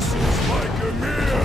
Muscles like a mirror!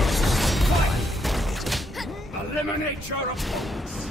Eliminate your opponents!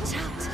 Watch out!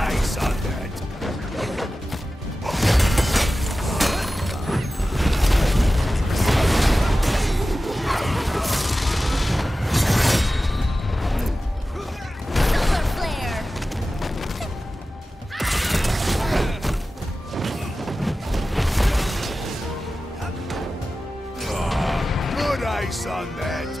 on that.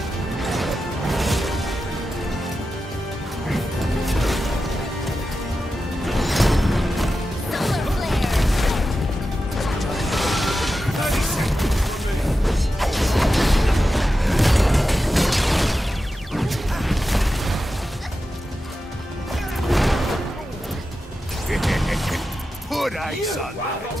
Thanks, son.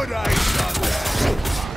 Good eyes on that!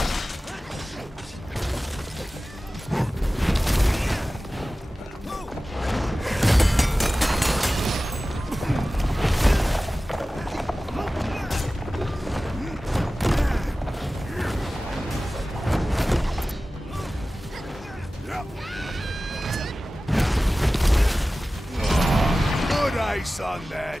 On that.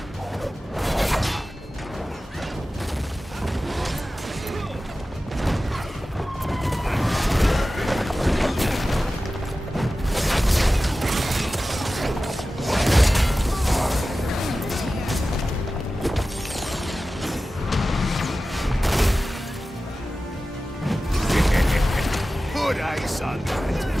Ice on that.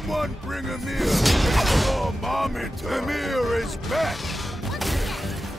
Someone bring Ymir. Oh, mom, it. Ymir is back.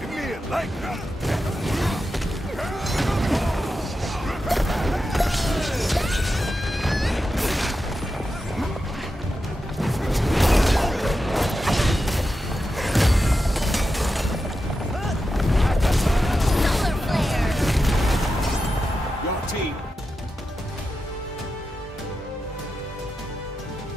Ymir, like that.